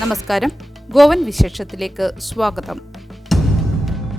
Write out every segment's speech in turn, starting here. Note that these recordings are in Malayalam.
നമസ്കാരം. ഗോവൻ വിശേഷത്തിലേക്ക് സ്വാഗതം.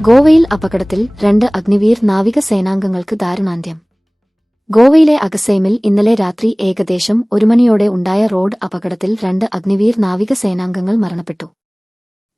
ഗോവയിൽ അപകടത്തിൽ രണ്ട് അഗ്നിവീർ നാവിക സേനാംഗങ്ങൾക്ക് ദാരുണാന്ത്യം. ഗോവയിലെ അഗസൈമിൽ ഇന്നലെ രാത്രി ഏകദേശം ഒരു മണിയോടെ ഉണ്ടായ റോഡ് അപകടത്തിൽ രണ്ട് അഗ്നിവീർ നാവിക സേനാംഗങ്ങൾ മരണപ്പെട്ടു.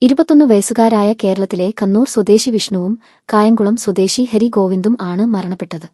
ഇരുപത്തൊന്ന് വയസ്സുകാരായ കേരളത്തിലെ കണ്ണൂർ സ്വദേശി വിഷ്ണുവും കായംകുളം സ്വദേശി ഹരി ഗോവിന്ദും ആണ് മരണപ്പെട്ടത്.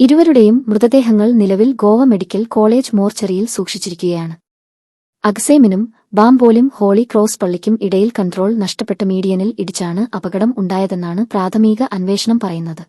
ഇരുവരുടെയും മൃതദേഹങ്ങൾ നിലവിൽ ഗോവ മെഡിക്കൽ കോളേജ് മോർച്ചറിയിൽ സൂക്ഷിച്ചിരിക്കുകയാണ്. അഗ്സൈമിനും ബാംബോലും ഹോളി ക്രോസ് പള്ളിക്കും ഇടയിൽ കൺട്രോൾ നഷ്ടപ്പെട്ട മീഡിയനിൽ ഇടിച്ചാണ് അപകടം ഉണ്ടായതെന്നാണ് പ്രാഥമിക അന്വേഷണം പറയുന്നത്.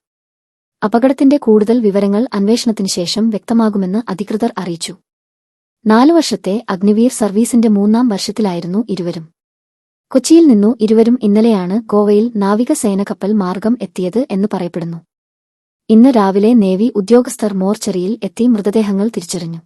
അപകടത്തിന്റെ കൂടുതൽ വിവരങ്ങൾ അന്വേഷണത്തിന് ശേഷം വ്യക്തമാകുമെന്ന് അധികൃതർ അറിയിച്ചു. നാലു വർഷത്തെ അഗ്നിവീർ സർവീസിന്റെ മൂന്നാം വർഷത്തിലായിരുന്നു ഇരുവരും. കൊച്ചിയിൽ നിന്നു ഇരുവരും ഇന്നലെയാണ് ഗോവയിൽ നാവികസേന കപ്പൽ മാർഗം എത്തിയത് എന്ന് പറയപ്പെടുന്നു. ഇന്ന് രാവിലെ നേവി ഉദ്യോഗസ്ഥർ മോർച്ചറിയിൽ എത്തി മൃതദേഹങ്ങൾ തിരിച്ചറിഞ്ഞു.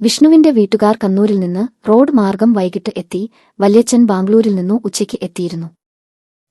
വിഷ്ണുവിന്റെ വീട്ടുകാർ കണ്ണൂരിൽ നിന്ന് റോഡ് മാർഗം വൈകിട്ട് എത്തി വല്യച്ഛൻ ബാംഗ്ലൂരിൽ നിന്നു ഉച്ചയ്ക്ക് എത്തിയിരുന്നു.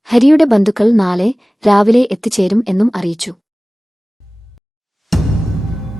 ഹരിയുടെ ബന്ധുക്കൾ നാളെ രാവിലെ എത്തിച്ചേരും എന്നും അറിയിച്ചു.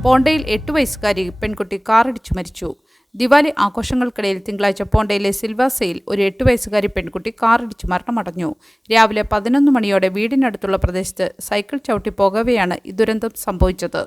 പോണ്ടയിൽ എട്ട് വയസ്സുകാരി പെൺകുട്ടി കാറിടിച്ചു മരിച്ചു. ദിവാലി ആഘോഷങ്ങൾക്കിടയിൽ തിങ്കളാഴ്ച പോണ്ടയിലെ സിൽവാസയിൽ ഒരു എട്ട് വയസ്സുകാരി പെൺകുട്ടി കാറിടിച്ചു മരണമടഞ്ഞു. രാവിലെ പതിനൊന്ന് മണിയോടെ വീടിനടുത്തുള്ള പ്രദേശത്ത് സൈക്കിൾ ചവിട്ടി പോകവെയാണ് ഈ ദുരന്തം സംഭവിച്ചത്.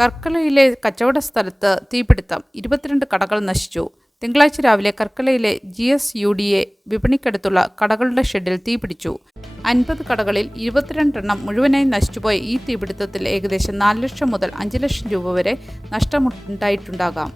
കർക്കലയിലെ കച്ചവട സ്ഥലത്ത് തീപിടുത്തം. ഇരുപത്തിരണ്ട് കടകൾ നശിച്ചു. തിങ്കളാഴ്ച രാവിലെ കർക്കലയിലെ G S U D A വിപണിക്കടുത്തുള്ള കടകളുടെ ഷെഡിൽ തീപിടിച്ചു. അൻപത് കടകളിൽ ഇരുപത്തിരണ്ടെണ്ണം മുഴുവനായി നശിച്ചുപോയ ഈ തീപിടുത്തത്തിൽ ഏകദേശം നാല് ലക്ഷം മുതൽ അഞ്ച് ലക്ഷം രൂപ വരെ നഷ്ടമുണ്ടായിട്ടുണ്ടാകാം.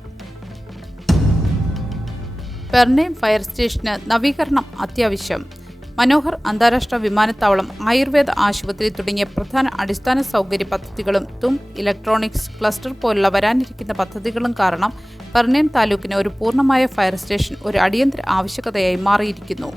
പെർണേം ഫയർ സ്റ്റേഷന് നവീകരണം അത്യാവശ്യം. മനോഹർ അന്താരാഷ്ട്ര വിമാനത്താവളം ആയുർവേദ ആശുപത്രി തുടങ്ങിയ പ്രധാന അടിസ്ഥാന സൗകര്യ പദ്ധതികളും തും ഇലക്ട്രോണിക്സ് ക്ലസ്റ്റർ പോലുള്ള വരാനിരിക്കുന്ന പദ്ധതികളും കാരണം പെർണയം താലൂക്കിന് ഒരു പൂർണമായ ഫയർ സ്റ്റേഷൻ ഒരു അടിയന്തര ആവശ്യകതയായി മാറിയിരിക്കുന്നു.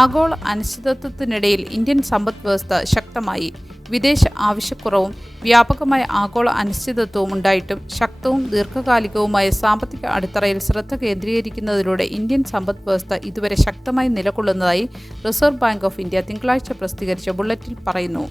ആഗോള അനിശ്ചിതത്വത്തിനിടയിൽ ഇന്ത്യൻ സമ്പദ് വ്യവസ്ഥ ശക്തമായി വിദേശ ആവശ്യക്കുറവും വ്യാപകമായ ആഗോള അനിശ്ചിതത്വവും ഉണ്ടായിട്ടും ശക്തവും ദീർഘകാലികവുമായ സാമ്പത്തിക അടിത്തറയിൽ ശ്രദ്ധ കേന്ദ്രീകരിക്കുന്നതിലൂടെ ഇന്ത്യൻ സമ്പദ് വ്യവസ്ഥ ഇതുവരെ ശക്തമായി നിലകൊള്ളുന്നതായി റിസർവ് ബാങ്ക് ഓഫ് ഇന്ത്യ തിങ്കളാഴ്ച പ്രസിദ്ധീകരിച്ച ബുള്ളറ്റിൽ പറയുന്നു.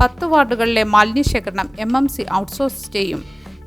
പത്ത് വാർഡുകളിലെ മാലിന്യശേഖരണം എം എം സി ഔട്ട്സോഴ്സ് ചെയ്യും.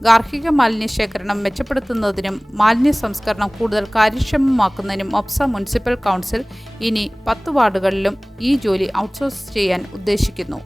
ഗാർഹിക മാലിന്യ ശേഖരണം മെച്ചപ്പെടുത്തുന്നതിനും മാലിന്യ സംസ്കരണം കൂടുതൽ കാര്യക്ഷമമാക്കുന്നതിനും ഒപ്സ മുനിസിപ്പൽ കൗൺസിൽ ഇനി പത്ത് വാർഡുകളിലും ഈ ജോലി ഔട്ട്സോഴ്സ് ചെയ്യാൻ ഉദ്ദേശിക്കുന്നു.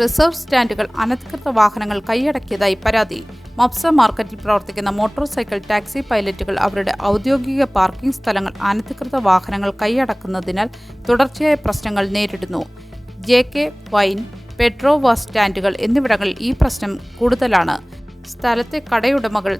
റിസർവ് സ്റ്റാൻഡുകൾ അനധികൃത വാഹനങ്ങൾ കൈയടക്കിയതായി പരാതി. മപ്സ മാർക്കറ്റിൽ പ്രവർത്തിക്കുന്ന മോട്ടോർ സൈക്കിൾ ടാക്സി പൈലറ്റുകൾ അവരുടെ ഔദ്യോഗിക പാർക്കിംഗ് സ്ഥലങ്ങൾ അനധികൃത വാഹനങ്ങൾ കൈയടക്കുന്നതിനാൽ തുടർച്ചയായ പ്രശ്നങ്ങൾ നേരിടുന്നു. ജെ കെ വൈൻ പെട്രോവ സ്റ്റാൻഡുകൾ എന്നിവിടങ്ങളിൽ ഈ പ്രശ്നം കൂടുതലാണ്. സ്ഥലത്തെ കടയുടമകൾ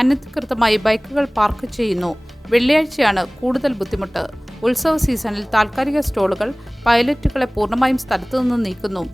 അനധികൃതമായി ബൈക്കുകൾ പാർക്ക് ചെയ്യുന്നു. വെള്ളിയാഴ്ചയാണ് കൂടുതൽ ബുദ്ധിമുട്ട്. ഉത്സവ സീസണിൽ താൽക്കാലിക സ്റ്റോളുകൾ പൈലറ്റുകളെ പൂർണമായും സ്ഥലത്തു നിന്ന് നീക്കുന്നു.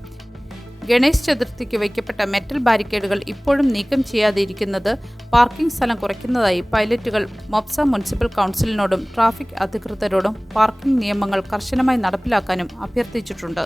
ഗണേശ് ചതുർത്ഥിക്ക് വയ്ക്കപ്പെട്ട മെറ്റൽ ബാരിക്കേഡുകൾ ഇപ്പോഴും നീക്കം ചെയ്യാതിരിക്കുന്നത് പാർക്കിംഗ് സ്ഥലം കുറയ്ക്കുന്നതായി പൈലറ്റുകൾ മൊപ്സ മുനിസിപ്പൽ കൗൺസിലിനോടും ട്രാഫിക് അധികൃതരോടും പാർക്കിംഗ് നിയമങ്ങൾ കർശനമായി നടപ്പിലാക്കാനും അഭ്യർത്ഥിച്ചിട്ടുണ്ട്.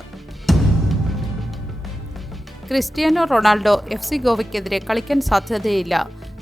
ക്രിസ്ത്യാനോ റൊണാൾഡോ എഫ് സി ഗോവയ്ക്കെതിരെ കളിക്കാൻ സാധ്യതയില്ല.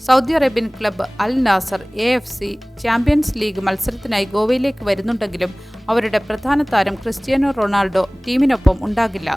Saudi Arabian club Al Nassr A F C champions league മത്സരത്തിനായി ഗോവയിലേക്ക് വരുന്നുണ്ടെങ്കിലും അവരുടെ പ്രധാന താരം ക്രിസ്ത്യാനോ റൊണാൾഡോ ടീമിനൊപ്പം ഉണ്ടാകില്ല.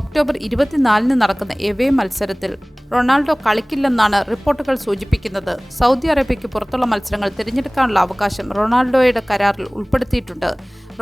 ഒക്ടോബർ ഇരുപത്തിനാലിന് നടക്കുന്ന എവേ മത്സരത്തിൽ റൊണാൾഡോ കളിക്കില്ലെന്നാണ് റിപ്പോർട്ടുകൾ സൂചിപ്പിക്കുന്നത്. സൗദി അറേബ്യയ്ക്ക് പുറത്തുള്ള മത്സരങ്ങൾ തിരഞ്ഞെടുക്കാനുള്ള അവകാശം റൊണാൾഡോയുടെ കരാറിൽ ഉൾപ്പെടുത്തിയിട്ടുണ്ട്.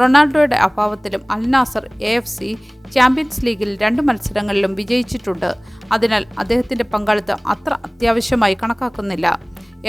റൊണാൾഡോയുടെ അഭാവത്തിലും Al Nassr A F C champions ലീഗിൽ രണ്ട് മത്സരങ്ങളിലും വിജയിച്ചിട്ടുണ്ട്. അതിനാൽ അദ്ദേഹത്തിന്റെ പങ്കാളിത്തം അത്ര അത്യാവശ്യമായി കണക്കാക്കുന്നില്ല.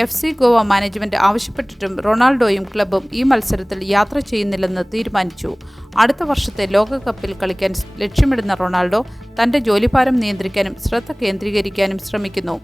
എഫ് സി ഗോവ മാനേജ്മെന്റ് ആവശ്യപ്പെട്ടിട്ടും റൊണാൾഡോയും ക്ലബും ഈ മത്സരത്തിൽ യാത്ര ചെയ്യുന്നില്ലെന്ന് തീരുമാനിച്ചു. അടുത്ത വർഷത്തെ ലോകകപ്പിൽ കളിക്കാൻ ലക്ഷ്യമിടുന്ന റൊണാൾഡോ തന്റെ ജോലിഭാരം നിയന്ത്രിക്കാനും ശ്രദ്ധ കേന്ദ്രീകരിക്കാനും ശ്രമിക്കുന്നു.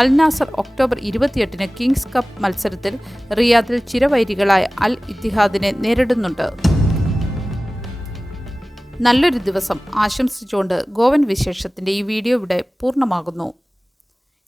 അൽ നാസർ ഒക്ടോബർ ഇരുപത്തിയെട്ടിന് കിങ്സ് കപ്പ് മത്സരത്തിൽ റിയാദിൽ ചിരവൈരികളായ അൽ ഇത്തിഹാദിനെ നേരിടുന്നുണ്ട്. നല്ലൊരു ദിവസം ആശംസിച്ചുകൊണ്ട് ഗോവൻ വിശേഷത്തിന്റെ ഈ വീഡിയോ ഇവിടെ പൂർണമാകുന്നു.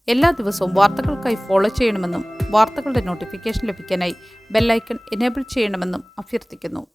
എല്ലാ ദിവസവും വാർത്തകൾക്കായി ഫോളോ ചെയ്യണമെന്നും വാർത്തകളുടെ നോട്ടിഫിക്കേഷൻ ലഭിക്കാനായി ബെല്ലൈക്കൺ എനേബിൾ ചെയ്യണമെന്നും അഭ്യർത്ഥിക്കുന്നു.